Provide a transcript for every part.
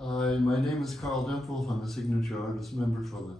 Hi, my name is Karl Dempwolf. I'm a signature artist member for the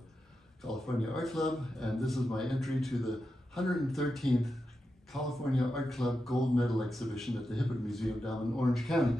California Art Club, and this is my entry to the 113th California Art Club Gold Medal exhibition at the Hilbert Museum down in Orange County.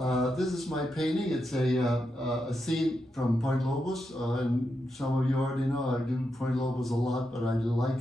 Uh, this is my painting. It's a, uh, a scene from Point Lobos, uh, and some of you already know I do Point Lobos a lot, but I like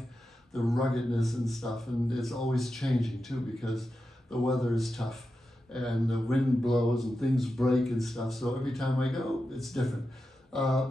the ruggedness and stuff, and it's always changing too because the weather is tough and the wind blows and things break and stuff. So every time I go, it's different. Uh,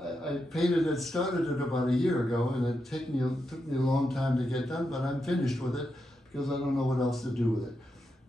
I, I, painted it, started it about a year ago, and it took me, took me a long time to get done, but I'm finished with it because I don't know what else to do with it.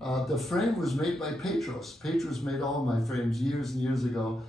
Uh, the frame was made by Petros. Petros made all my frames years and years ago.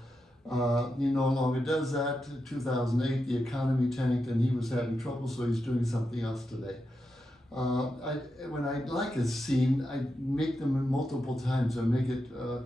Uh, he no longer does that. 2008, the economy tanked and he was having trouble, so he's doing something else today. Uh, I, when I like a scene, I make them multiple times. I make it uh,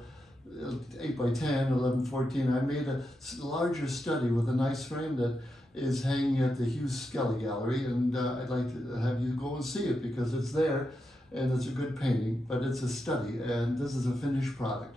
8 by 10, 11, 14. I made a larger study with a nice frame that is hanging at the Huse Skelly Gallery, and uh, I'd like to have you go and see it because it's there and it's a good painting, but it's a study, and this is a finished product.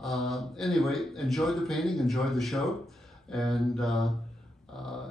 Uh, anyway, enjoy the painting, enjoy the show, and, uh,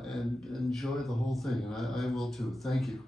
and enjoy the whole thing, and I, I will too. Thank you.